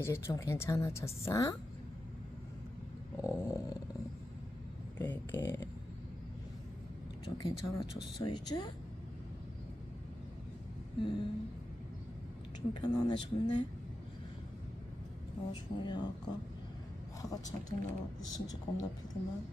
이제 좀 괜찮아졌어? 어, 되게 좀 괜찮아졌어 이제? 음, 좀 편안해졌네. 어, 중이 아까 화가 잔뜩 나고 웃음지 겁나 피더만.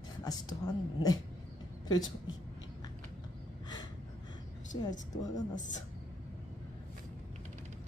아직도 화는 있네. 표정이. 표정이 아직도 화가 났어.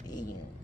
에휴,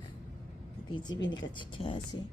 네 집이니까 지켜야지.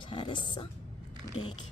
잘했어, 우리 애기.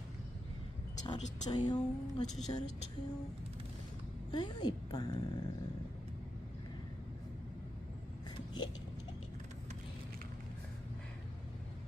잘했죠요. 아주 잘했죠요. 아유 이뻐.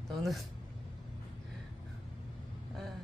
너는 아,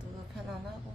너도 편안하고.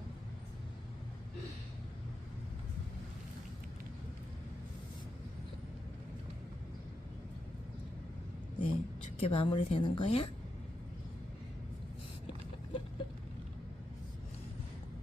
네, 좋게 마무리되는 거야?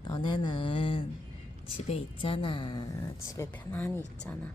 너네는 집에 있잖아. 집에 편안히 있잖아.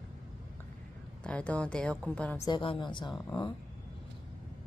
날 더운데 에어컨 바람 쐬고 하면서, 어?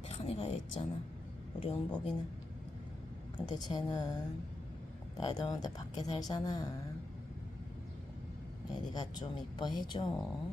편히 가 있잖아. 우리 은복이는. 근데 쟤는 날 더운데 밖에 살잖아. 네, 네가 좀 이뻐해줘.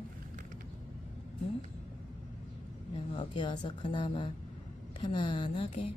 응? 여기 와서 그나마 편안하게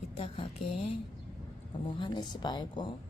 이따 가게. 너무 화내지 말고.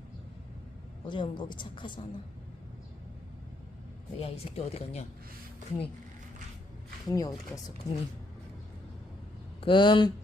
우리 은복이 착하잖아. 야, 이 새끼 어디 갔냐? 금이. 금이 어디 갔어, 금이. 금.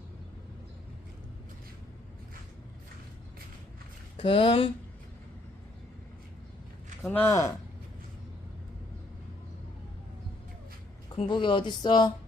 금. 금아. 금복이 어딨어?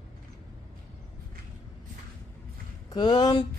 금.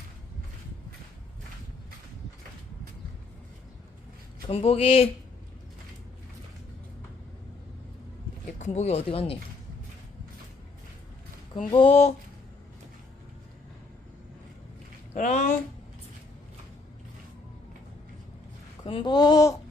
금복이. 얘 금복이 어디 갔니? 금복. 그럼. 금복.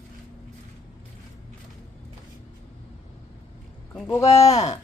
금복아.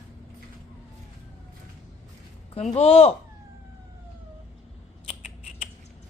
금복.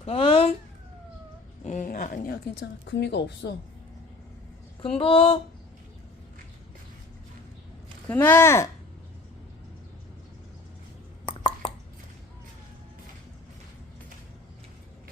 금. 음, 아니야, 괜찮아. 금이가 없어. 금복. 그만.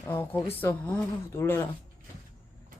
어, 거기 있어. 아, 놀래라.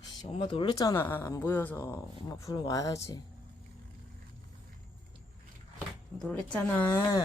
씨, 엄마 놀랬잖아. 안 보여서. 엄마 부르 와야지. 놀랬잖아.